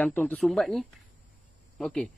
jantung tersumbat ni. Okey.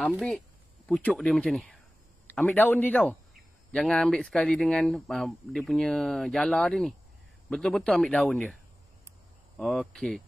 Ambil pucuk dia macam ni. Ambil daun dia tau. Jangan ambil sekali dengan uh, dia punya jala dia ni. Betul-betul ambil daun dia. Okey.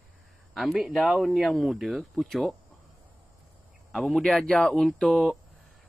Ambil daun yang muda, pucuk. Abang muda ajar untuk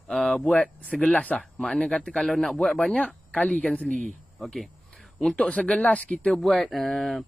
uh, buat segelas lah. Makna kata kalau nak buat banyak, kalikan sendiri. Okey. Untuk segelas kita buat uh,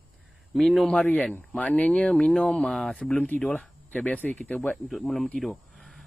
minum harian. Maknanya minum uh, sebelum tidur lah. Macam biasa kita buat untuk sebelum tidur.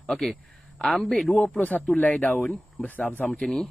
Okey. Ambil 21 lay daun besar-besar macam ni.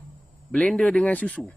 Blender dengan susu.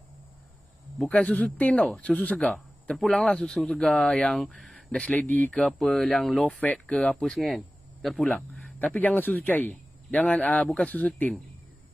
Bukan susu tin tau. Susu segar. Terpulang lah susu segar yang Dash Lady ke apa. Yang low fat ke apa semua kan. Terpulang. Tapi jangan susu cair. Jangan uh, bukan susu tin.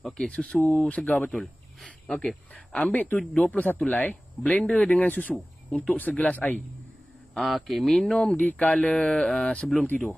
Okey. Susu segar betul. Okey. Ambil tu 21 lay. Blender dengan susu. Untuk segelas air. Okey. Minum di kala uh, sebelum tidur.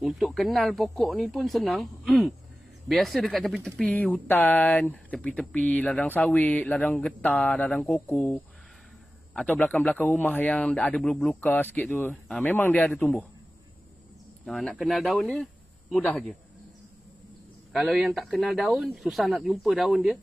Untuk kenal pokok ni pun senang. Biasa dekat tepi-tepi hutan, tepi-tepi ladang sawit, ladang getah, ladang koko atau belakang-belakang rumah yang ada bulu-bulu sikit tu, ha, memang dia ada tumbuh. Ha, nak kenal daun dia mudah aja. Kalau yang tak kenal daun, susah nak jumpa daun dia.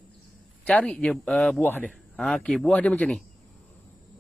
Cari je uh, buah dia. Ha, okey, buah dia macam ni.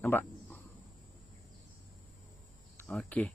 Nampak? Okey.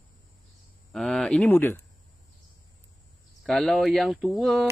Uh, ini muda. Kalau yang tua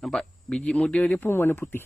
Nampak biji muda dia pun warna putih.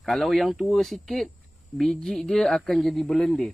Kalau yang tua sikit, biji dia akan jadi berlendir.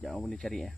Jangan boleh cari ya.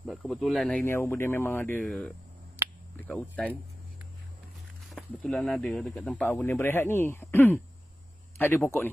Sebab kebetulan hari ni abang dia memang ada dekat hutan. Kebetulan ada dekat tempat abang dia berehat ni. ada pokok ni.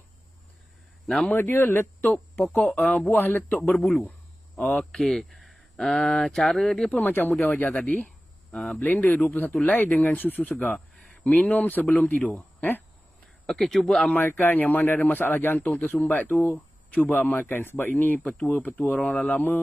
Nama dia letup pokok uh, buah letup berbulu. Okey. Uh, cara dia pun macam mudah ajar tadi. Uh, blender 21 lay dengan susu segar. Minum sebelum tidur. Eh? Okey, cuba amalkan yang mana ada masalah jantung tersumbat tu. Cuba amalkan. Sebab ini petua-petua orang lama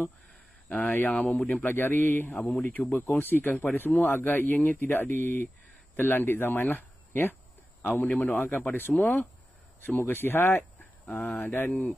uh, yang Abang Mudin pelajari. Abang Mudin cuba kongsikan kepada semua agar ianya tidak ditelan di zaman lah. Ya? Abang Mudin mendoakan pada semua. Semoga sihat. Uh, dan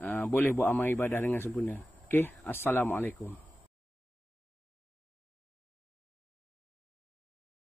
uh, boleh buat amal ibadah dengan sempurna. Okey, Assalamualaikum.